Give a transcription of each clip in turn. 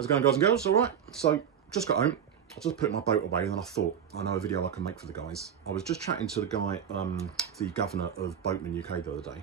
How's it going guys and girls? All right. So just got home. I just put my boat away and then I thought, I know a video I can make for the guys. I was just chatting to the guy, um, the governor of Boatman UK the other day,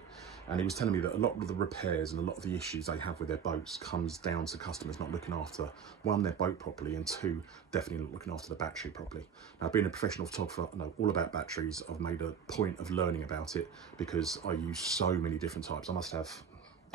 and he was telling me that a lot of the repairs and a lot of the issues they have with their boats comes down to customers not looking after, one, their boat properly, and two, definitely not looking after the battery properly. Now, being a professional photographer, I know all about batteries. I've made a point of learning about it because I use so many different types. I must have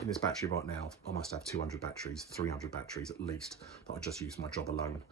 in this battery right now, I must have 200 batteries, 300 batteries at least that I just use for my job alone.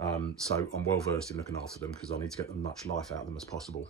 Um, so I'm well versed in looking after them because I need to get as much life out of them as possible.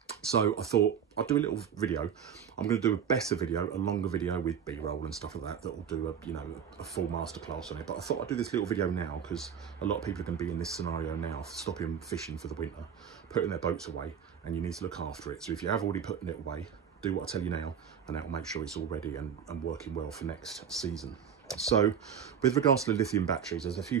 So I thought I'd do a little video. I'm going to do a better video, a longer video with B-roll and stuff like that, that will do a, you know, a full masterclass on it. But I thought I'd do this little video now because a lot of people are going to be in this scenario now, stopping fishing for the winter, putting their boats away, and you need to look after it. So if you have already put it away, do what I tell you now, and that will make sure it's all ready and, and working well for next season. So with regards to the lithium batteries, there's a few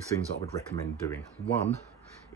things that I would recommend doing. One,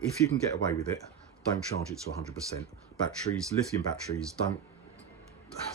if you can get away with it, don't charge it to 100%. Batteries, lithium batteries, don't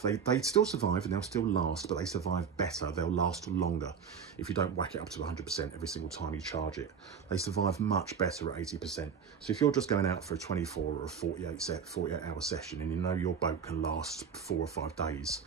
they, they still survive and they'll still last, but they survive better. They'll last longer if you don't whack it up to 100% every single time you charge it. They survive much better at 80%. So if you're just going out for a 24 or a 48 set, 48 hour session and you know your boat can last four or five days,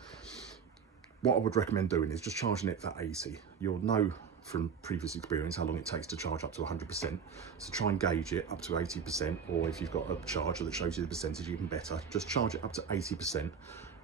what I would recommend doing is just charging it for 80. You'll know from previous experience how long it takes to charge up to 100%. So try and gauge it up to 80%, or if you've got a charger that shows you the percentage, even better, just charge it up to 80%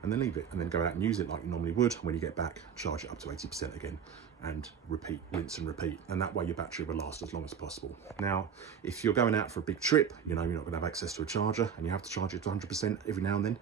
and then leave it and then go out and use it like you normally would. When you get back, charge it up to 80% again and repeat, rinse and repeat. And that way your battery will last as long as possible. Now, if you're going out for a big trip, you know, you're not gonna have access to a charger and you have to charge it to 100% every now and then,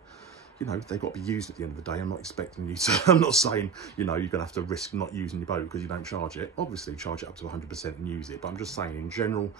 you know, they've got to be used at the end of the day. I'm not expecting you to, I'm not saying, you know, you're going to have to risk not using your boat because you don't charge it. Obviously, charge it up to 100% and use it. But I'm just saying, in general,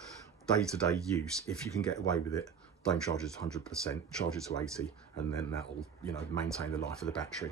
day-to-day -day use, if you can get away with it, don't charge it to 100%, charge it to 80, and then that will, you know, maintain the life of the battery.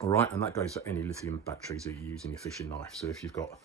All right, and that goes for any lithium batteries that you use in your fishing knife. So if you've got,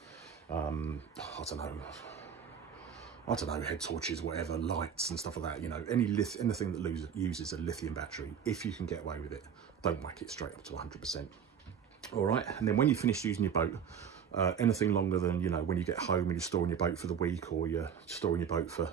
um, I don't know, I don't know, head torches, whatever, lights and stuff like that, you know, any lith anything that lose, uses a lithium battery, if you can get away with it, don't whack it straight up to 100%. All right, and then when you finish using your boat, uh, anything longer than, you know, when you get home and you're storing your boat for the week or you're storing your boat for,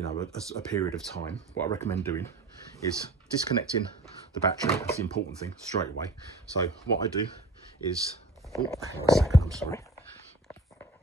you know, a, a period of time, what I recommend doing is disconnecting the battery, that's the important thing, straight away. So what I do is, oh, hang on a second, I'm sorry,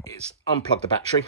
is unplug the battery,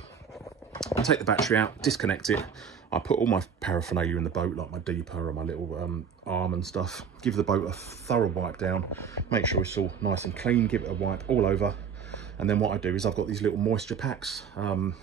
I take the battery out, disconnect it. I put all my paraphernalia in the boat, like my deeper and my little um, arm and stuff. Give the boat a thorough wipe down. Make sure it's all nice and clean. Give it a wipe all over. And then what I do is I've got these little moisture packs. Um,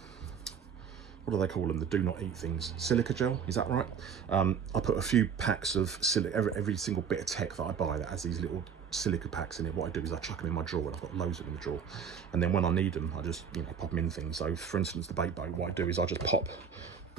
what do they call them? The do not eat things. Silica gel, is that right? Um, I put a few packs of silica, every, every single bit of tech that I buy that has these little silica packs in it, what I do is I chuck them in my drawer and I've got loads of them in the drawer. And then when I need them, I just, you know, pop them in things. So for instance, the bait boat, what I do is I just pop,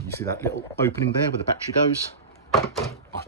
you see that little opening there where the battery goes? I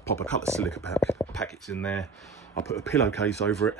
pop a couple of silica pack, packets in there. I put a pillowcase over it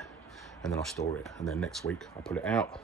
and then I store it. And then next week I pull it out,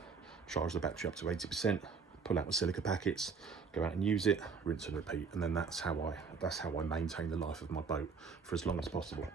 charge the battery up to 80%, pull out the silica packets, go out and use it, rinse and repeat. And then that's how I, that's how I maintain the life of my boat for as long as possible.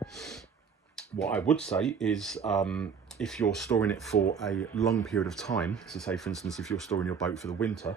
What I would say is um, if you're storing it for a long period of time, so say for instance, if you're storing your boat for the winter,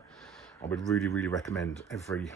I would really, really recommend every,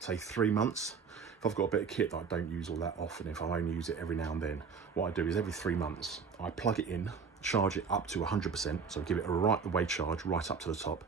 say three months, if I've got a bit of kit that I don't use all that often, if I only use it every now and then, what I do is every three months, I plug it in, charge it up to 100%, so give it a right the way charge right up to the top,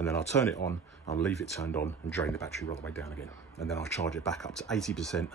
and then I'll turn it on, I'll leave it turned on and drain the battery right the way down again. And then I'll charge it back up to 80%, and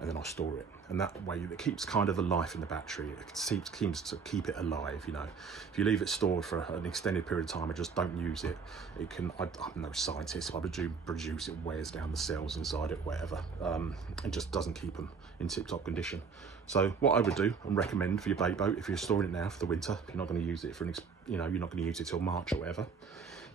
then I'll store it. And that way it keeps kind of the life in the battery. It keeps, keeps to keep it alive, you know. If you leave it stored for an extended period of time and just don't use it, it can, I, am no scientist, if I do produce, it wears down the cells inside it, whatever, um, and just doesn't keep them in tip-top condition. So what I would do and recommend for your bait boat, if you're storing it now for the winter, you're not going to use it for an, you know, you're not going to use it till March or whatever.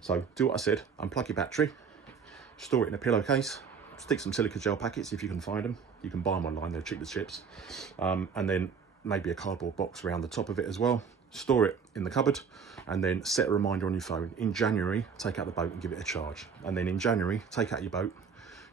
So do what I said, unplug your battery, store it in a pillowcase, stick some silica gel packets if you can find them. You can buy them online, they're cheap as chips. Um, and then maybe a cardboard box around the top of it as well. Store it in the cupboard and then set a reminder on your phone. In January, take out the boat and give it a charge. And then in January, take out your boat,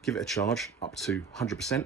give it a charge up to 100%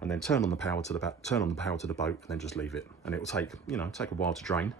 and then turn on the power to the turn on the power to the boat and then just leave it. And it will take, you know, take a while to drain.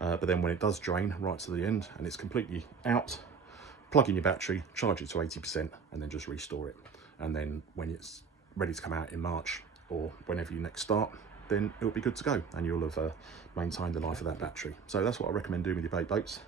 Uh, but then when it does drain right to the end and it's completely out, plug in your battery, charge it to 80%, and then just restore it. And then when it's ready to come out in March or whenever you next start, then it'll be good to go and you'll have uh, maintained the life of that battery. So that's what I recommend doing with your bait boats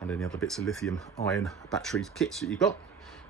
and any other bits of lithium ion battery kits that you've got.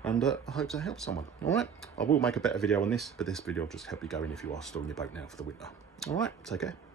And uh, I hope to help someone. All right, I will make a better video on this, but this video will just help you go in if you are storing your boat now for the winter. All right, take care.